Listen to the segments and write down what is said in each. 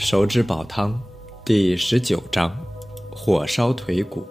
手指煲汤，第十九章，火烧腿骨。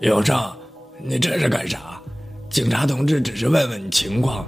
永生，你这是干啥？警察同志只是问问你情况，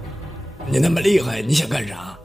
你那么厉害，你想干啥？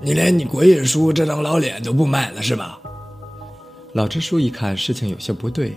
你连你国印书这张老脸都不卖了是吧？老支书一看事情有些不对，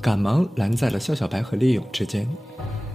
赶忙拦在了肖小白和李勇之间。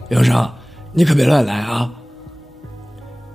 永生，你可别乱来啊！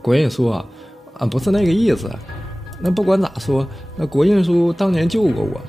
国印书，啊，不是那个意思。那不管咋说，那国印叔当年救过我，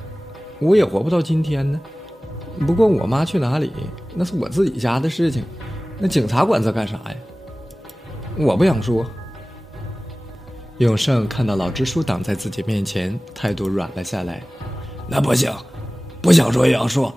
我也活不到今天呢。不过我妈去哪里，那是我自己家的事情，那警察管这干啥呀？我不想说。永胜看到老支书挡在自己面前，态度软了下来。那不行，不想说也要说，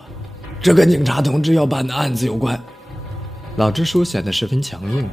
这跟警察同志要办的案子有关。老支书显得十分强硬。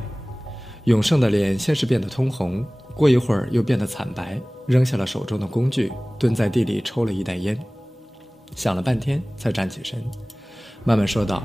永胜的脸先是变得通红，过一会儿又变得惨白。扔下了手中的工具，蹲在地里抽了一袋烟，想了半天才站起身，慢慢说道：“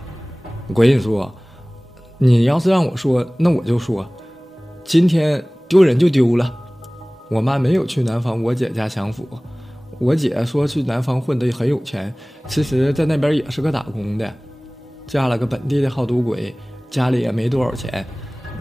国印叔，你要是让我说，那我就说，今天丢人就丢了。我妈没有去南方我姐家享福，我姐说去南方混得很有钱，其实在那边也是个打工的，嫁了个本地的好赌鬼，家里也没多少钱，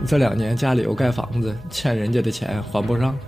这两年家里又盖房子，欠人家的钱还不上。”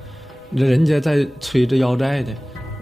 那人家在催着要债呢，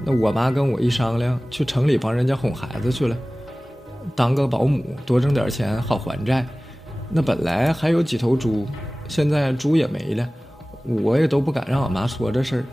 那我妈跟我一商量，去城里帮人家哄孩子去了，当个保姆，多挣点钱好还债。那本来还有几头猪，现在猪也没了，我也都不敢让我妈说这事儿。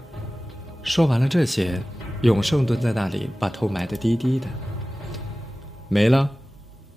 说完了这些，永胜蹲在那里，把头埋得低低的。没了，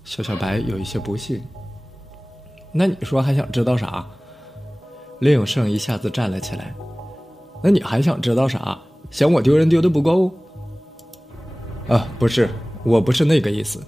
小小白有一些不信。那你说还想知道啥？林永胜一下子站了起来。那你还想知道啥？嫌我丢人丢的不够？啊，不是，我不是那个意思。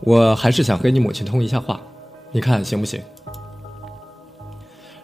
我还是想跟你母亲通一下话，你看行不行？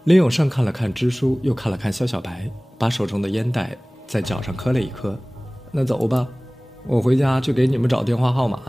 林永胜看了看支书，又看了看肖小白，把手中的烟袋在脚上磕了一磕。那走吧，我回家去给你们找电话号码。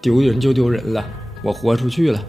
丢人就丢人了，我豁出去了。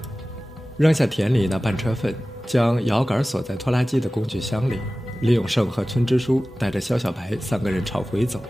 扔下田里那半车粪，将摇杆锁在拖拉机的工具箱里。李永胜和村支书带着肖小白三个人朝回走。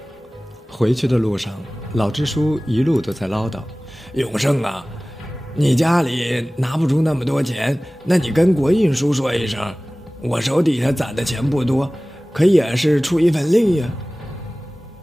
回去的路上，老支书一路都在唠叨：“永胜啊，你家里拿不出那么多钱，那你跟国印叔说一声，我手底下攒的钱不多，可也是出一份力呀。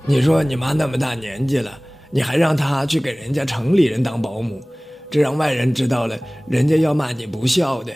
你说你妈那么大年纪了，你还让她去给人家城里人当保姆，这让外人知道了，人家要骂你不孝的。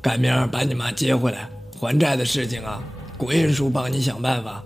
赶明儿把你妈接回来。”还债的事情啊，国印叔帮你想办法。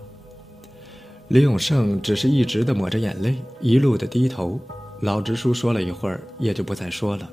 李永胜只是一直的抹着眼泪，一路的低头。老支书说了一会儿，也就不再说了，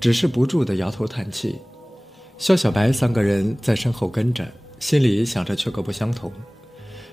只是不住的摇头叹气。肖小白三个人在身后跟着，心里想着却各不相同。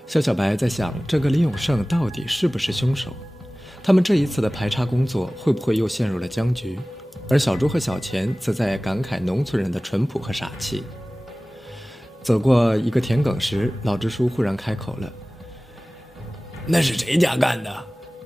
肖小白在想，这个李永胜到底是不是凶手？他们这一次的排查工作会不会又陷入了僵局？而小朱和小钱则在感慨农村人的淳朴和傻气。走过一个田埂时，老支书忽然开口了：“那是谁家干的？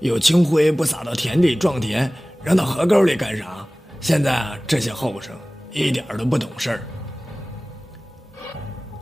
有清灰不撒到田里撞田，扔到河沟里干啥？现在啊这些后生一点都不懂事儿。”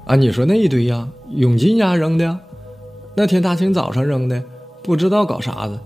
啊，你说那一堆呀，永金家扔的，那天大清早上扔的，不知道搞啥子，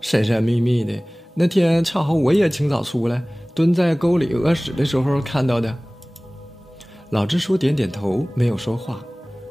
神神秘秘的。那天恰好我也清早出来，蹲在沟里屙屎的时候看到的。老支书点点头，没有说话。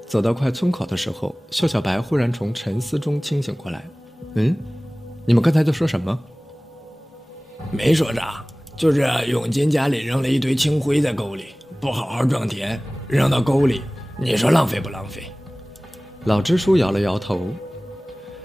走到快村口的时候，肖小白忽然从沉思中清醒过来。“嗯，你们刚才在说什么？”“没说啥，就是永金家里扔了一堆青灰在沟里，不好好装田，扔到沟里，你说浪费不浪费？”老支书摇了摇头：“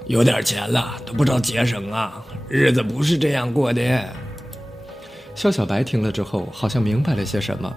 有点钱了都不知道节省啊，日子不是这样过的。”肖小白听了之后，好像明白了些什么。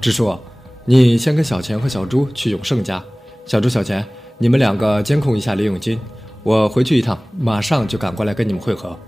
支书。你先跟小钱和小朱去永胜家，小朱、小钱，你们两个监控一下李永金，我回去一趟，马上就赶过来跟你们会合。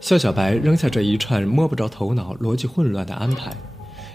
肖小白扔下这一串摸不着头脑、逻辑混乱的安排，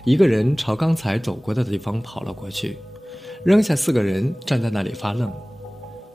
一个人朝刚才走过的地方跑了过去，扔下四个人站在那里发愣。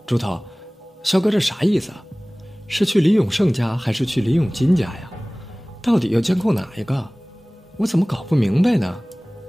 猪头，肖哥这啥意思啊？是去李永胜家还是去李永金家呀？到底要监控哪一个？我怎么搞不明白呢？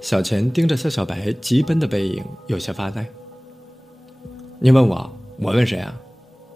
小钱盯着肖小白急奔的背影，有些发呆。你问我，我问谁啊？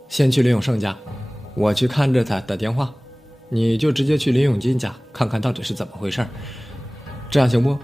先去李永胜家，我去看着他打电话。你就直接去李永金家看看到底是怎么回事这样行不？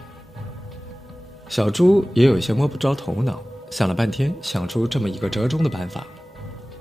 小朱也有些摸不着头脑，想了半天，想出这么一个折中的办法。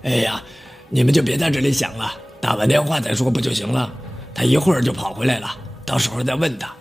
哎呀，你们就别在这里想了，打完电话再说不就行了？他一会儿就跑回来了，到时候再问他，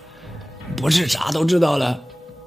不是啥都知道了。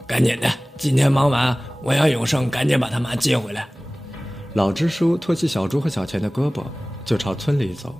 赶紧的，今天忙完，我要永胜赶紧把他妈接回来。老支书托起小猪和小钱的胳膊，就朝村里走。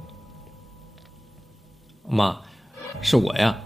妈，是我呀，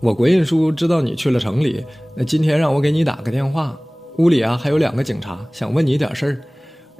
我国印叔知道你去了城里，那今天让我给你打个电话。屋里啊还有两个警察，想问你点事儿，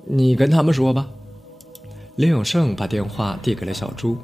你跟他们说吧。林永胜把电话递给了小朱。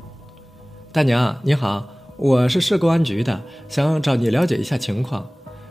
大娘你好，我是市公安局的，想找你了解一下情况。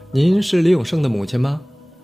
您是李永胜的母亲吗？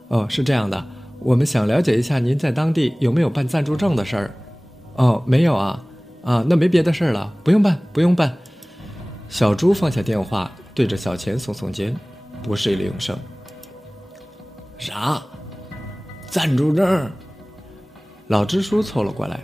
哦，是这样的，我们想了解一下您在当地有没有办暂住证的事儿。哦，没有啊，啊，那没别的事儿了，不用办，不用办。小朱放下电话，对着小钱耸耸肩，不是李永胜。啥？暂住证？老支书凑了过来。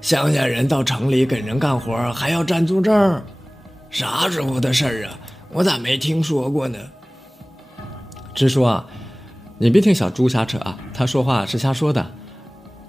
乡下人到城里给人干活还要暂住证？啥时候的事儿啊？我咋没听说过呢？支书啊，你别听小猪瞎扯啊，他说话是瞎说的。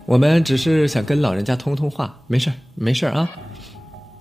我们只是想跟老人家通通话，没事儿，没事儿啊。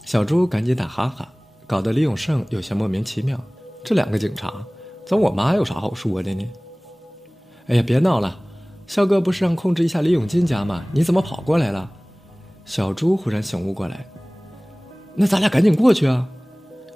小猪赶紧打哈哈，搞得李永胜有些莫名其妙。这两个警察，咱我妈有啥好说的呢？哎呀，别闹了，肖哥不是让控制一下李永金家吗？你怎么跑过来了？小猪忽然醒悟过来，那咱俩赶紧过去啊！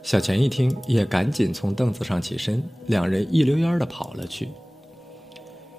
小钱一听，也赶紧从凳子上起身，两人一溜烟的跑了去。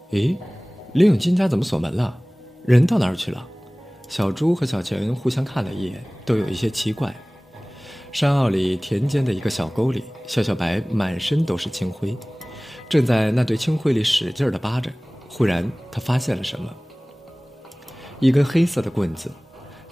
咦，林永金家怎么锁门了？人到哪儿去了？小猪和小钱互相看了一眼，都有一些奇怪。山坳里田间的一个小沟里，小小白满身都是青灰，正在那堆青灰里使劲的扒着。忽然，他发现了什么？一根黑色的棍子。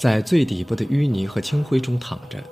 在最底部的淤泥和青灰中躺着，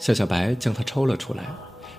小小白将它抽了出来，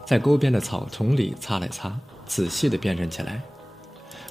在沟边的草丛里擦了擦，仔细地辨认起来，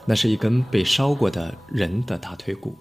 那是一根被烧过的人的大腿骨。